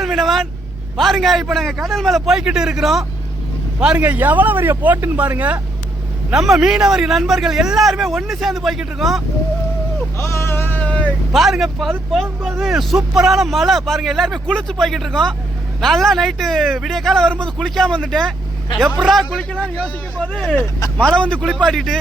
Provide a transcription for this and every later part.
கடல் மீனவன். பாருங்க இப்போ நாங்கள் கடல் மேலே போய்கிட்டு இருக்கிறோம். பாருங்க எவ்வளோ பெரிய போட்டுன்னு பாருங்க. நம்ம மீனவர் நண்பர்கள் எல்லாருமே ஒன்று சேர்ந்து போய்கிட்டு இருக்கோம். பாருங்க அது போகும்போது சூப்பரான மழை. பாருங்க எல்லாருமே குளிச்சு போய்கிட்டு இருக்கோம். நல்லா நைட்டு விடிய காலம் வரும்போது குளிக்காம வந்துட்டேன். எப்படா குளிக்கலாம்னு யோசிக்கும் போது மழை வந்து குளிப்பாட்டிட்டு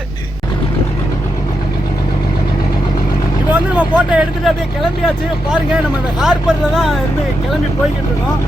இப்போ வந்து நம்ம போட்டோ எடுத்துட்டு அப்படியே கிளம்பியாச்சு. பாருங்க நம்ம இந்த ஹார்பர்ல தான் இருந்து கிளம்பி போய்கிட்டு இருக்கோம்.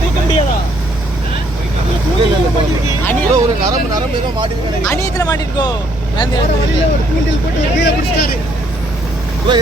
தூக்க முடியாதா ப்ரோ, ஒரு நரம்பு நரம்பு ஏதோ மாட்டிருக்கு அணியத்துல மாட்டிருக்கோ?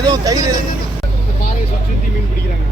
ஏதோ கையில் பாறையை சுற்றி சுற்றி மீன் பிடிக்கிறாங்க.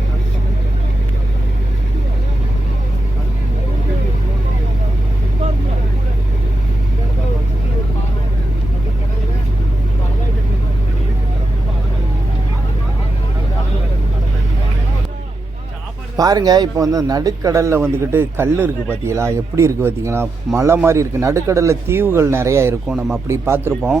பாருங்கள் இப்போ வந்து நடுக்கடலில் வந்துக்கிட்டு கல் இருக்குது பார்த்தீங்களா எப்படி இருக்குது பார்த்தீங்களா மலை மாதிரி இருக்குது நடுக்கடலில் தீவுகள் நிறையா இருக்கும். நம்ம அப்படி பார்த்துருப்போம்.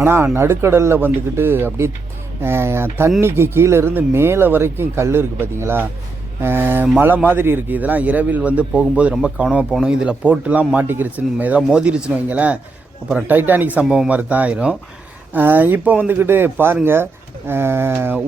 ஆனால் நடுக்கடலில் வந்துக்கிட்டு அப்படியே தண்ணிக்கு கீழே இருந்து மேலே வரைக்கும் கல் இருக்குது பார்த்தீங்களா மலை மாதிரி இருக்குது இதெல்லாம் இரவில் வந்து போகும்போது ரொம்ப கவனமாக போகணும். இதில் போட்டுலாம் மாட்டிக்கிருச்சுன்னு இதெல்லாம் மோதிருச்சுன்னு வைங்களேன். அப்புறம் டைட்டானிக் சம்பவம் மாதிரி தான் ஆயிரும். இப்போ வந்துக்கிட்டு பாருங்கள்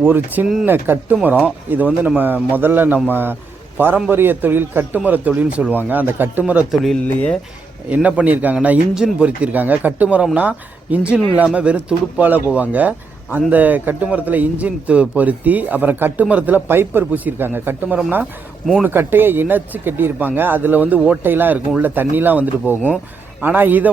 ஒரு சின்ன கட்டுமரம். இது வந்து நம்ம முதல்ல நம்ம பாரம்பரிய தொழில் கட்டுமர தொழில்னு சொல்லுவாங்க. அந்த கட்டுமர தொழிலையே என்ன பண்ணியிருக்காங்கன்னா இன்ஜின் பொருத்தியிருக்காங்க. கட்டுமரம்னா இன்ஜின் இல்லாமல் வெறும் துடுப்பால் போவாங்க. அந்த கட்டுமரத்தில் இன்ஜின் து- பொருத்தி அப்புறம் கட்டுமரத்தில் பைப்பர் பூசியிருக்காங்க. கட்டுமரம்னா மூணு கட்டையை இணைச்சி கட்டியிருப்பாங்க. அதில் வந்து ஓட்டையெல்லாம் இருக்கும். உள்ள தண்ணிலாம் வந்துட்டு போகும். ஆனால் இதை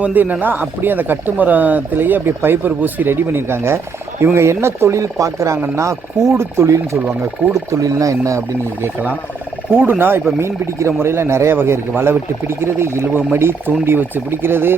வந்து என்னென்னா அப்படியே அந்த கட்டுமரத்திலேயே அப்படியே பைப்பர் பூசி ரெடி பண்ணியிருக்காங்க. இவங்க என்ன தொழில் பார்க்குறாங்கன்னா கூடு தொழில்னு சொல்லுவாங்க. கூடு தொழில்னா என்ன அப்படின்னு நீங்கள் கேட்கலாம். கூடுனா இப்போ மீன் பிடிக்கிற முறையில் நிறைய வகை இருக்குது வலை விட்டு பிடிக்கிறது இழுவ மடி தூண்டி வச்சு பிடிக்கிறது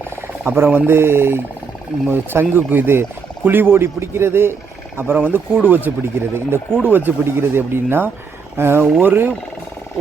அப்புறம் வந்து சங்குக்கு இது குழி ஓடி பிடிக்கிறது அப்புறம் வந்து கூடு வச்சு பிடிக்கிறது. இந்த கூடு வச்சு பிடிக்கிறது எப்படின்னா ஒரு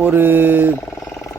ஒரு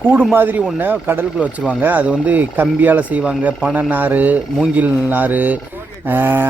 கூடு மாதிரி ஒன்று கடலுக்குள்ளே வச்சுருவாங்க. அது வந்து கம்பியால் செய்வாங்க. பனை நார் மூங்கில் நார்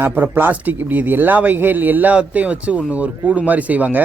அப்புறம் பிளாஸ்டிக் இப்படி இது எல்லா வகைகள் எல்லாத்தையும் வச்சு ஒன்று ஒரு கூடு மாதிரி செய்வாங்க.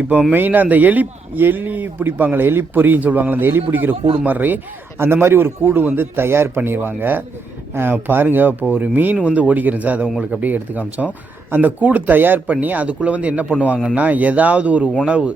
இப்போ மெயினாக அந்த எலி எலி பிடிப்பாங்களே எலி பொறின்னு சொல்லுவாங்களே அந்த எலி பிடிக்கிற கூடு மாதிரி அந்த மாதிரி ஒரு கூடு வந்து தயார் பண்ணிடுவாங்க பாருங்கள் இப்போ ஒரு மீன் வந்து ஓடிக்கிறேன் அதை உங்களுக்கு அப்படியே எடுத்து காமிச்சோம். அந்த கூடு தயார் பண்ணி அதுக்குள்ளே வந்து என்ன பண்ணுவாங்கன்னா ஏதாவது ஒரு உணவு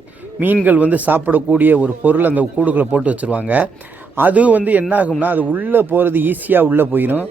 மீன்கள் வந்து சாப்பிடக்கூடிய ஒரு பொருள் அந்த கூடுக்குள்ளே போட்டு வச்சுருவாங்க. அது வந்து என்ன ஆகும்னா அது உள்ளே போகிறது ஈஸியாக உள்ளே போயிடும்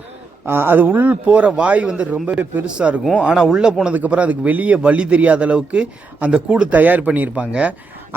அது உள் போகிற வாய் வந்து ரொம்பவே பெருசாக இருக்கும். ஆனால் உள்ளே போனதுக்கப்புறம் அதுக்கு வெளியே வழி தெரியாத அளவுக்கு அந்த கூடு தயார் பண்ணியிருப்பாங்க.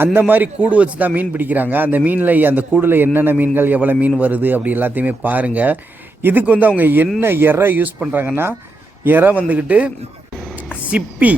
அந்த மாதிரி கூடு வச்சு தான் மீன் பிடிக்கிறாங்க. அந்த மீனில் அந்த கூடில் என்னென்ன மீன்கள் எவ்வளோ மீன் வருது அப்படி எல்லாத்தையுமே பாருங்கள் இதுக்கு வந்து அவங்க என்ன எற யூஸ் பண்ணுறாங்கன்னா எற வந்துக்கிட்டு சிப்பி.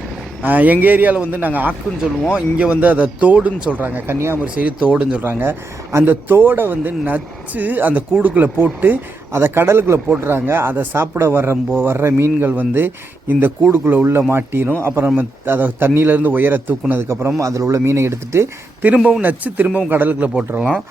எங்கள் ஏரியாவில் வந்து நாங்கள் ஆக்குன்னு சொல்லுவோம். இங்கே வந்து அதை தோடுன்னு சொல்கிறாங்க கன்னியாகுமரி சைடு தோடுன்னு சொல்கிறாங்க அந்த தோடை வந்து நச்சு அந்த கூடுக்குள்ளே போட்டு அதை கடலுக்குள்ளே போட்டுறாங்க அதை சாப்பிட வர்ற போ- வர்ற மீன்கள் வந்து இந்த கூடுக்குள்ளே உள்ளே மாட்டிடும் அப்புறம் நம்ம அதை தண்ணியிலேருந்து உயர தூக்குனதுக்கப்புறம் அதில் உள்ள மீனை எடுத்துகிட்டு திரும்பவும் நச்சு திரும்பவும் கடலுக்குள்ளே போட்டுடலாம்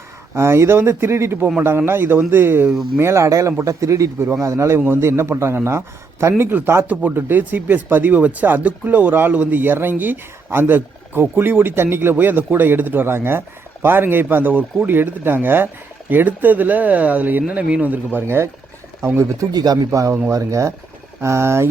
இதை வந்து திருடிட்டு போக மாட்டாங்கன்னா இதை வந்து மேலே அடையாளம் போட்டால் திருடிட்டு போயிடுவாங்க. அதனால் இவங்க வந்து என்ன பண்ணுறாங்கன்னா தண்ணிக்குள்ள தாத்து போட்டுட்டு சிபிஎஸ் பதிவை வச்சு அதுக்குள்ளே ஒரு ஆள் வந்து இறங்கி அந்த கு- குழி ஓடி தண்ணிக்குள்ளே போய் அந்த கூடை எடுத்துகிட்டு வராங்க. பாருங்கள் இப்போ அந்த ஒரு கூடு எடுத்துட்டாங்க. எடுத்ததில் அதில் என்னென்ன மீன் வந்திருக்கு பாருங்கள் அவங்க இப்போ தூக்கி காமிப்பாங்க அவங்க பாருங்க.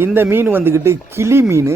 இந்த மீன் வந்துக்கிட்டு கிளி மீன்.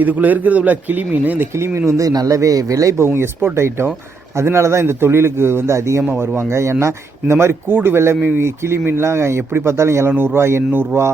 இதுக்குள்ளே இருக்கிறது உள்ள கிளி மீன். இந்த கிளி மீன் வந்து நல்லாவே விலை போகும் எக்ஸ்போர்ட் ஐட்டம் அதனால தான் இந்த தொழிலுக்கு வந்து அதிகமாக வருவாங்க. ஏன்னா இந்த மாதிரி கூடு வெள்ளை மீன் கிளி மீன்லாம் எப்படி பார்த்தாலும் எழுநூறுவா எண்ணூறுரூவா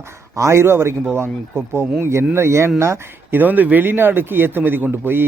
ஆயிரரூவா வரைக்கும் போவாங்க போகும். என்ன ஏன்னா இதை வந்து வெளிநாடுக்கு ஏற்றுமதி கொண்டு போய்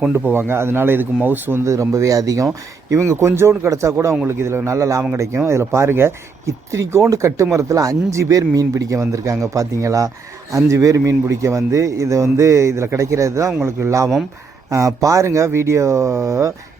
கொண்டு போவாங்க. அதனால இதுக்கு மவுஸ் வந்து ரொம்பவே அதிகம். இவங்க கொஞ்சோண்டு கிடச்சா கூட அவங்களுக்கு இதில் நல்ல லாபம் கிடைக்கும். இதில் பாருங்கள் இத்தனைக்கோண்டு கட்டு மரத்தில் அஞ்சு பேர் மீன் பிடிக்க வந்திருக்காங்க பார்த்தீங்களா அஞ்சு பேர் மீன் பிடிக்க வந்து இதை வந்து இதில் கிடைக்கிறது தான் உங்களுக்கு லாபம். பாருங்கள் வீடியோ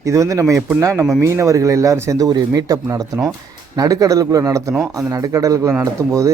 இது வந்து நம்ம எப்படின்னா நம்ம மீனவர்கள் எல்லோரும் சேர்ந்து ஒரு மீட்டப் நடத்தினோம் நடுக்கடலுக்குள்ளே நடத்தினோம் அந்த நடுக்கடலுக்குள்ளே நடத்தும்போது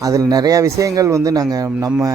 அதில் நிறையா விஷயங்கள் வந்து நாங்கள் நம்ம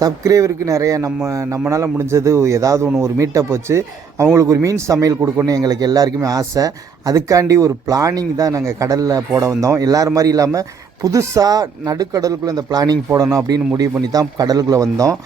சப்ஸ்கிரைபருக்கு நிறையா நம்ம நம்மளால் முடிஞ்சது ஏதாவது ஒன்று ஒரு மீட்டப் வச்சு அவங்களுக்கு ஒரு மீன் சமையல் கொடுக்கணும்னு எங்களுக்கு எல்லாருக்குமே ஆசை. அதுக்காண்டி ஒரு பிளானிங் தான் நாங்கள் கடலில் போட வந்தோம். எல்லோரும் மாதிரி இல்லாமல் புதுசாக நடுக்கடலுக்குள்ளே இந்த பிளானிங் போடணும் அப்படின்னு முடிவு பண்ணி தான் கடலுக்குள்ளே வந்தோம்.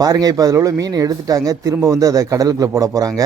பாருங்கள் இப்போ அதில் உள்ள மீன் எடுத்துட்டாங்க. திரும்ப வந்து அதை கடலுக்குள்ளே போட போகிறாங்க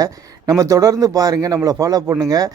நம்ம தொடர்ந்து பாருங்கள் நம்மளை ஃபாலோ பண்ணுங்கள்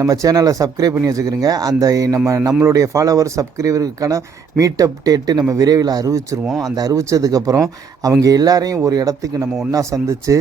நம்ம சேனலை சப்ஸ்கிரைப் பண்ணி வச்சுக்கிறோங்க அந்த நம்ம நம்மளுடைய ஃபாலோவர் சப்ஸ்கிரைபருக்கான மீட்டப் டேட்டு நம்ம விரைவில் அறிவிச்சிருவோம். அந்த அறிவித்ததுக்கப்புறம் அவங்க எல்லாரையும் ஒரு இடத்துக்கு நம்ம ஒன்றா சந்தித்து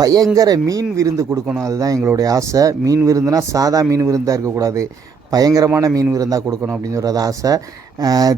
பயங்கர மீன் விருந்து கொடுக்கணும். அதுதான் எங்களுடைய ஆசை. மீன் விருந்துனா சாதா மீன் விருந்தாக இருக்கக்கூடாது. பயங்கரமான மீன் விருந்தாக கொடுக்கணும் அப்படின்னு சொல்கிறது ஆசை.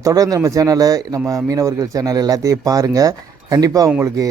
தொடர்ந்து நம்ம சேனலை நம்ம மீனவர்கள் சேனல் எல்லாத்தையும் பாருங்கள் கண்டிப்பாக உங்களுக்கு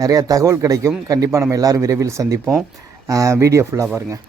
நிறையா தகவல் கிடைக்கும். கண்டிப்பாக நம்ம எல்லாரும் விரைவில் சந்திப்போம். வீடியோ ஃபுல்லாக பாருங்கள்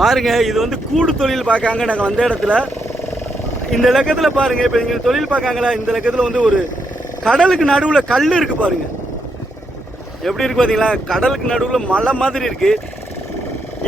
பாருங்க. இது வந்து கூடு தொழில் பார்க்காங்க நாங்கள் வந்த இடத்துல இந்த லக்கத்தில் பாருங்க இப்போ நீங்கள் தொழில் பார்க்காங்களா இந்த லக்கத்தில் வந்து ஒரு கடலுக்கு நடுவில் கல் இருக்கு பாருங்க. எப்படி இருக்கு பார்த்தீங்களா கடலுக்கு நடுவில் மலை மாதிரி இருக்கு.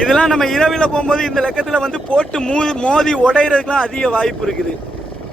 இதெல்லாம் நம்ம இரவில் போகும்போது இந்த லெக்கத்தில் வந்து போட்டு மூ மோதி உடையிறதுக்குலாம் அதிக வாய்ப்பு இருக்குது.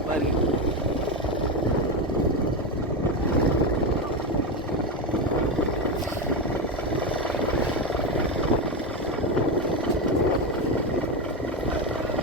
பாருங்க.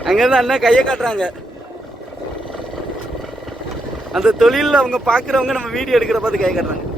அங்கேருந்து அண்ணன் கையை காட்டுறாங்க. அந்த தொழிலில் அவங்க பார்க்குறவங்க நம்ம வீடியோ எடுக்கிறப்ப பார்த்து கை காட்டுறாங்க.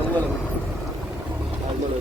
அவ்வளோ அவ்வளோ